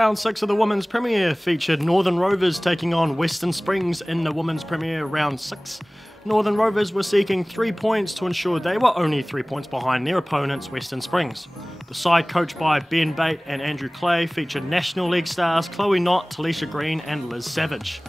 Round 6 of the Women's Premier featured Northern Rovers taking on Western Springs in the Women's Premier Round 6. Northern Rovers were seeking three points to ensure they were only three points behind their opponents, Western Springs. The side, coached by Ben Bate and Andrew Clay, featured National League stars Chloe Knott, Talisha Green, and Liz Savage.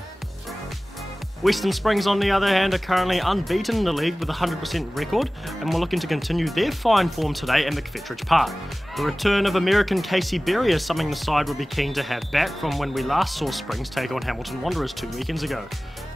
Western Springs, on the other hand, are currently unbeaten in the league with a 100% record and were looking to continue their fine form today at McFetridge Park. The return of American Casey Berry is something the side would be keen to have back from when we last saw Springs take on Hamilton Wanderers two weekends ago.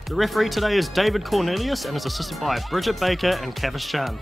The referee today is David Cornelius and is assisted by Bridget Baker and Kavish Chand.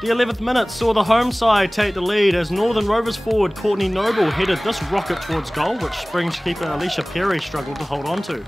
The 11th minute saw the home side take the lead as Northern Rovers forward Courtney Noble headed this rocket towards goal, which Springs keeper Alicia Perry struggled to hold on to.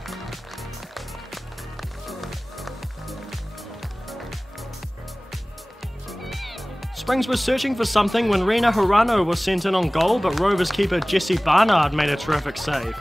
Springs was searching for something when Rena Hirano was sent in on goal, but Rovers keeper Jesse Barnard made a terrific save.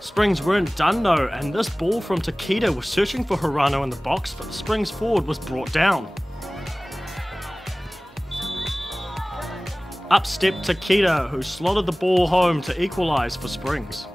Springs weren't done though, and this ball from Takeda was searching for Hirano in the box, but the Springs forward was brought down. Up stepped Takeda, who slotted the ball home to equalise for Springs.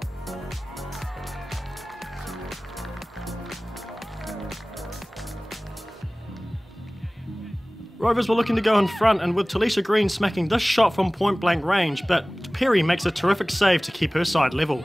Rovers were looking to go in front, and with Talisha Green smacking this shot from point blank range, but Perry makes a terrific save to keep her side level.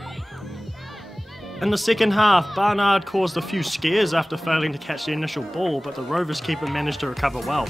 In the second half, Barnard caused a few scares after failing to catch the initial ball, but the Rovers keeper managed to recover well.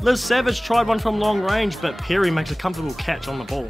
Liz Savage tried one from long range, but Perry makes a comfortable catch on the ball.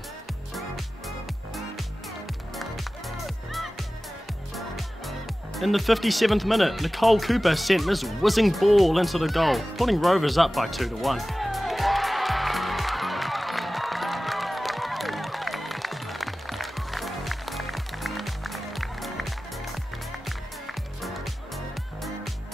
In the 57th minute, Nicole Cooper sent this whizzing ball into the goal, putting Rovers up by 2 to 1.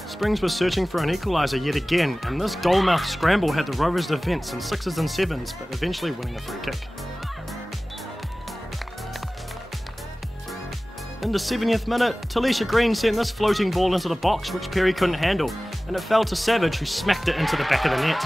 Springs was searching for an equaliser yet again, and this goalmouth scramble had the Rovers' defence in sixes and sevens, but eventually winning a free kick. In the 70th minute, Talisha Green sent this floating ball into the box which Perry couldn't handle, and it fell to Savage who smacked it into the back of the net.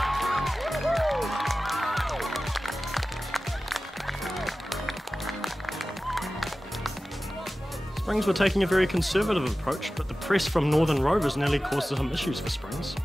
Springs were taking a very conservative approach, but the press from Northern Rovers nearly caused some issues for Springs.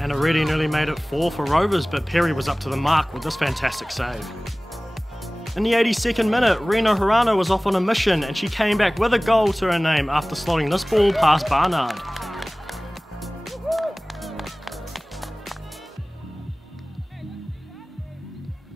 And already nearly made it four for Rovers, but Perry was up to the mark with this fantastic save. In the 82nd minute, Rena Hirano was off on a mission and she came back with a goal to her name after slotting this ball past Barnard.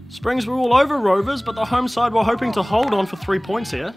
Springs were all over Rovers, but the home side were hoping to hold on for three points here.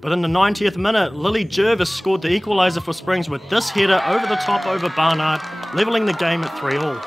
But in the 90th minute, Lily Jervis scored the equaliser for Springs with this header over the top over Barnard, levelling the game at 3 all.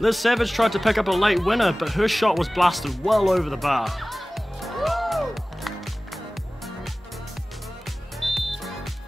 Liz Savage tried to pick up a late winner, but her shot was blasted well over the bar.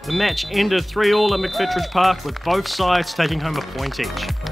The match ended 3 all at McFetridge Park with both sides taking home a point each.